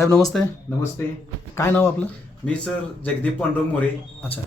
साहेब नमस्ते. नमस्ते. काय नाव आपलं? मी सर जगदीप पांडुरंग मोरे. अच्छा.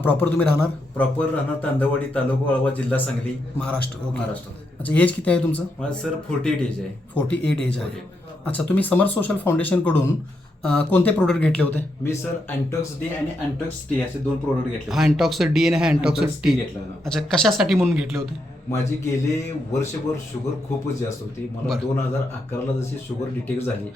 प्रॉपर तुम्ही राहणार? प्रॉपर राहणार तांदवाडी तालुका वाळवा जिल्हा सांगली. महाराष्ट्र ओके. महाराष्ट्र. अच्छा एज किती आहे तुमचं? माझं सर फोर्टी एट एज आहे. फोर्टी एट एज आहे अच्छा तुम्ही समर सोशल फाउंडेशनकडून अं, कोणते प्रोडक्ट घेतले होते? मी सर अँटॉक्स डी आणि अँटॉक्स टी असे दोन प्रोडक्ट घेतले हा अँटॉक्स डी आणि हा अँटॉक्स टी टी घेतला. अच्छा कशासाठी म्हणून घेतले होते? माझी गेले वर्षभर शुगर खूपच जास्त होती. मला. दोन हजार अकराला जशी शुगर डिटेक्ट झाली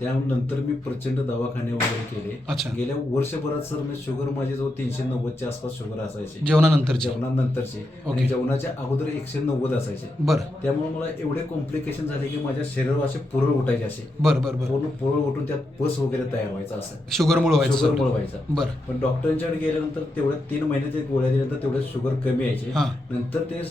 त्यानंतर मी प्रचंड दवाखाने वगैरे केले. गेल्या वर्षभरात सर मी शुगर माझी जवळ तीनशे नव्वदच्या आसपास शुगर असायची. जेवणानंतरचे. जेवणानंतरची. आणि जेवणाच्या अगोदर एकशे नव्वद असायचे. बरं. त्यामुळे मला एवढे कॉम्प्लिकेशन झाले की माझ्या शरीरावर असे पुरळ उठायचे असे. बरं बरं पूर्ण पुरळ उठून त्यात पस वगैरे तयार व्हायचा असं. शुगरमुळे व्हायचं शुगर सर. मुळे व्हायचा. बरं. पण डॉक्टरांच्याकडे गेल्यानंतर तेवढ्या तीन महिने ते गोळ्या दिल्यानंतर तेवढे शुगर कमी यायचे. नंतर ते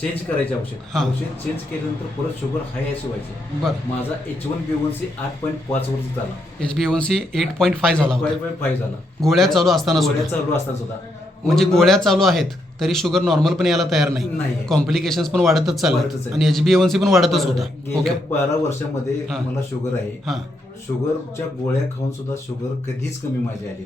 चेंज करायचे औषध हां. औषध चेंज केल्यानंतर परत शुगर हाय अशी व्हायची. बरं. माझा H one B one C आठ पॉईंट पाच वर्ष झाला. H B C eight point five झाला होता. फाईव्ह झाला. गोळ्या चालू असताना गोळ्या सुद्धा? चालू असताना सुद्धा. म्हणजे गोळ्या चालू आहेत तरी शुगर नॉर्मल पण यायला तयार नाही. नाहीये. कॉम्प्लिकेशन्स पण वाढतच वाढतच चालले आहे. आणि एच बी सी पण वाढतच होता. गेल्या ओके बारा वर्षामध्ये हां. मला शुगर आहे. हां. शुगरच्या गोळ्या खाऊन सुद्धा शुगर कधीच कमी माझी आली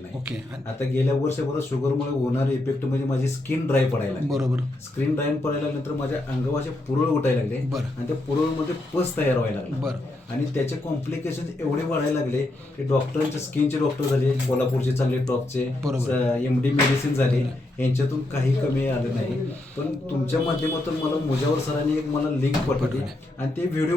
नाही. ओके. आता गेल्या वर्षभरात शुगरमुळे होणारे इफेक्ट म्हणजे माझी स्किन ड्राय पडायला. बरोबर. स्क्रीन ड्राय पडायला लागल्यानंतर माझ्या अंगावर असे पुरळ उठायला लागले बरं. आणि त्या पुरळमध्ये पस तयार व्हायला लागला. बरं. आणि त्याचे कॉम्प्लिकेशन एवढे वाढायला लागले की डॉक्टरांचे स्किनचे डॉक्टर झाले कोल्हापूरचे चांगले टॉपचे बरोबर. एम डी मेडिसिन झाले. यांच्यातून काही कमी आलं नाही. पण तुमच्या माध्यमातून मला मुजावर सरांनी एक मला लिंक पाठवली आणि ते व्हिडिओ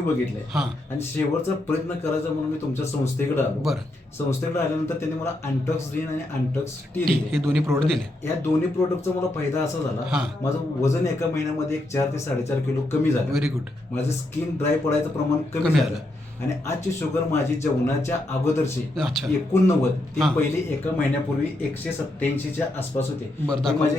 बघितले. आणि शेवटचा प्रयत्न करायचा म्हणून मी तुमच्या संस्थेकडे आलो. बरं. संस्थेकडे आल्यानंतर त्यांनी मला अँटॉक्स ड्रीन आणि अँटॉक्स टी टी हे दिले दोन्ही प्रोडक्ट दिले. या दोन्ही प्रोडक्टचा मला फायदा असा झाला. माझं वजन एका महिन्यामध्ये एक चार ते साडेचार किलो कमी झालं. व्हेरी गुड माझं स्किन ड्राय पडायचं प्रमाण कमी कमी झालं. आणि आजची शुगर माझी जेवणाच्या अगोदरची अच्छा. एकोणनव्वद ती हां. पहिली एका महिन्यापूर्वी एकशे सत्याऐंशीच्या आसपास होते. बरं, ती दाखवा. माझ्या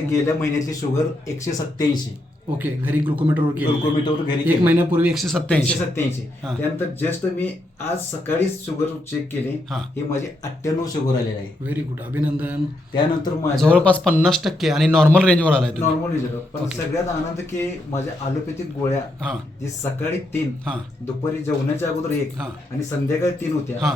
गेल्या महिन्यातली शुगर एकशे सत्याऐंशी ओके घरी ग्लुकोमीटरवर केलं. ग्लुकोमीटरवर घरी एक केलं. महिन्यापूर्वी एकशे एकशे सत्याऐंशी सत्याऐंशी हां. त्यानंतर जस्ट मी आज सकाळीच शुगर चेक केली हां. हे माझे अठ्ठ्याण्णव शुगर आलेले आहे व्हेरी गुड अभिनंदन त्यानंतर माझ्या जवळपास पन्नास टक्के आणि नॉर्मल रेंजवर आलाय तुम्ही नॉर्मल रिझल्ट पण. सगळ्यात आनंद की माझ्या अलोपॅथिक गोळ्या हां जे सकाळी तीन हां दुपारी जेवणाच्या अगोदर एक हां. आणि संध्याकाळी तीन होत्या हां.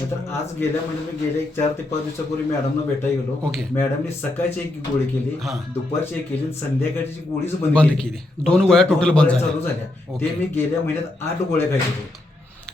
नंतर आज गेल्या म्हणजे मी गेले एक चार ते पाच दिवसापूर्वी मॅडमना भेटायला गेलो ओके. मॅडमने सकाळची एक गोळी केली हां. दुपारची एक केली आणि संध्याकाळची गोळीच बंद बंद केली. दोन फक्त गोळ्या total बंद गोळ्या झाल्या. चालू झाल्या. ते मी गेल्या महिन्यात आठ गोळ्या खायचे होते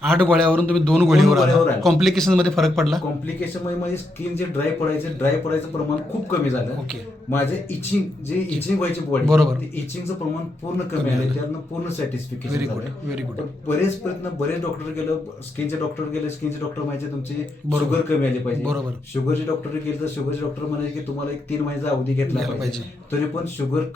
आठ गोळ्यावरून तुम्ही दोन गोळीवर. कॉम्प्लिकेशनमध्ये फरक पडला? कॉम्प्लिकेशनमध्ये माझी स्किन जे ड्राय पडायचे ड्राय पडायचं प्रमाण खूप कमी झालं. ओके. माझे इचिंग जे इचिंग व्हायची बॉडी बरोबर. ते इचिंगचं प्रमाण पूर्ण कमी आलं. त्यातनं पूर्ण very satisfaction good very good बरेच प्रयत्न बरेच डॉक्टर गेलं. स्किनचे डॉक्टर गेले. स्किनचे डॉक्टर म्हणायचे तुमची बरोबर. शुगर कमी आली पाहिजे. बरोबर. शुगरचे डॉक्टर गेले तर शुगरचे डॉक्टर म्हणायचे की तुम्हाला एक तीन महिन्याचा अवधी घेतला पाहिजे. तरी पण शुगर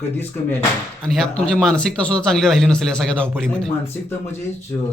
कधीच कमी आली. आणि ह्यात तुमची मानसिकता सुद्धा चांगली राहिली नसेल या सगळ्या धावपळीमध्ये. मानसिकता म्हणजे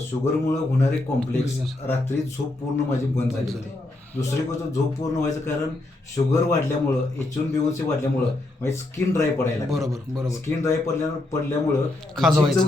शुगरमुळे होणारे कॉम्प्लेक्स. रात्री झोप पूर्ण माझी बंद झाली होती दुसरी गोष्ट झोप पूर्ण व्हायचं कारण शुगर वाढल्यामुळं H one B one C वाढल्यामुळं माझी स्किन ड्राय पडायला. बरोबर बरोबर स्किन ड्राय पडल्या पडल्यामुळं खाजवायचं,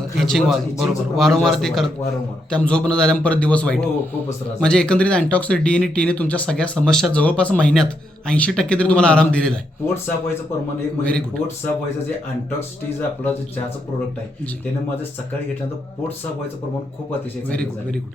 बरोबर. वारंवार ते करत- वारंवार त्यामुळे झोप न झाल्यामुळे परत दिवस वाईट हो हो खूपच त्रास म्हणजे एकंदरीत अँटॉक्स डी आणि टीने तुमच्या सगळ्या समस्या जवळपास महिन्यात ऐंशी टक्के तरी तुम्हाला आराम दिलेला आहे पोट साफ व्हायचं प्रमाण एक Very म्हणजे good. पोट साफ व्हायचं जे अँटॉक्स टी आपला जे चहाचं प्रोडक्ट जी. आहे त्याने माझं सकाळी घेतल्यानंतर पोट साफ व्हायचं प्रमाण खूप अतिशय व्हेरी चांगलं गुड झालं. व्हेरी गुड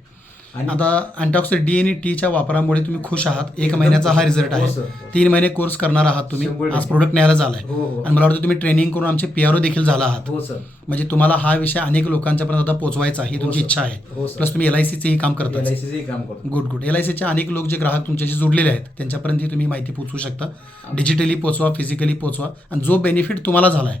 आणि आता अँटॉक्स डी आणि टीच्या वापरामुळे तुम्ही खुश आहात. एक महिन्याचा हा. रिझल्ट हो, आहे. सर. तीन महिने कोर्स करणार आहात तुम्ही. आज. प्रोडक्ट न्यायला झालाय. हो हो. आणि मला वाटतं तुम्ही ट्रेनिंग करून आमचे पीआरओ देखील झाला आहात. हो म्हणजे तुम्हाला हा विषय अनेक लोकांच्यापर्यंत आता पोहोचवायचा ही हो, तुमची. इच्छा आहे. हो. प्लस तुम्ही एल आय सीचेही काम करता गुड गुड एल आय सीचे अनेक लोक जे ग्राहक तुमच्याशी जोडलेले आहेत त्यांच्यापर्यंत ही तुम्ही माहिती पोहोचवू शकता. डिजिटली पोचवा फिजिकली पोचवा. आणि जो बेनिफिट तुम्हाला झाला आहे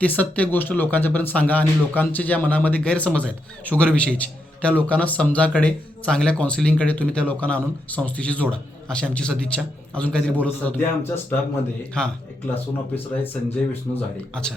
ते सत्य गोष्ट लोकांच्यापर्यंत सांगा आणि लोकांचे ज्या मनामध्ये गैरसमज आहेत शुगरविषयीचे त्या लोकांना समजाकडे चांगल्या काउन्सिलिंगकडे तुम्ही त्या लोकांना आणून संस्थेशी जोडा. अशी आमची सदिच्छा. अजून काहीतरी बोलत होता तुम्ही? सध्या आमच्या स्टाफमध्ये हां. एक क्लास वन ऑफिसर आहेत संजय विष्णू झाडे. अच्छा.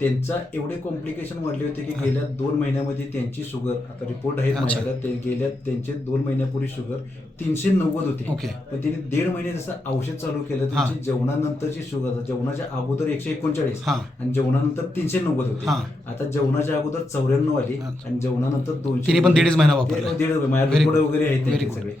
त्यांचा एवढे कॉम्प्लिकेशन वाढले होते की गेल्या दोन महिन्यामध्ये त्यांची शुगर आता रिपोर्ट अच्छा. माझ्याकडे ते गेल्या त्यांचे दोन महिन्यापूर्वी शुगर तीनशे नव्वद होती. पण त्यांनी दीड महिने जसं औषध चालू केलं. त्यांची जेवणानंतरची शुगर जेवणाच्या अगोदर एकशे एकोणचाळीस हां. आणि जेवणानंतर तीनशे नव्वद होती हां. आता जेवणाच्या अगोदर चौऱ्याण्णव आली. आणि जेवणानंतर दोनशे तिने पण दीडच महिना वापरला. दीड- good. वगैरे आहेत. सगळे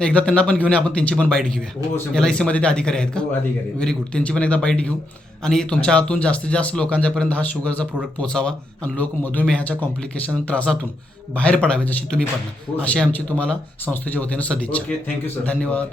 एकदा त्यांना पण घेऊन या, आपण त्यांची पण बाईट हो, घेऊया एल आय सीमध्ये ते अधिकारी आहेत हो, का अधिकारी आहेत. व्हेरी गुड त्यांची पण एकदा बाईट घेऊ. आणि तुमच्या हातून जास्तीत जास्त लोकांच्यापर्यंत हा शुगरचा प्रोडक्ट पोहोचावा आणि लोक मधुमेहाच्या कॉम्प्लिकेशन त्रासातून बाहेर पडावे जशी तुम्ही हो, पडणार सर. अशी आमची तुम्हाला संस्थेच्या वतीने सदिच्छा. थँक्यू सर धन्यवाद.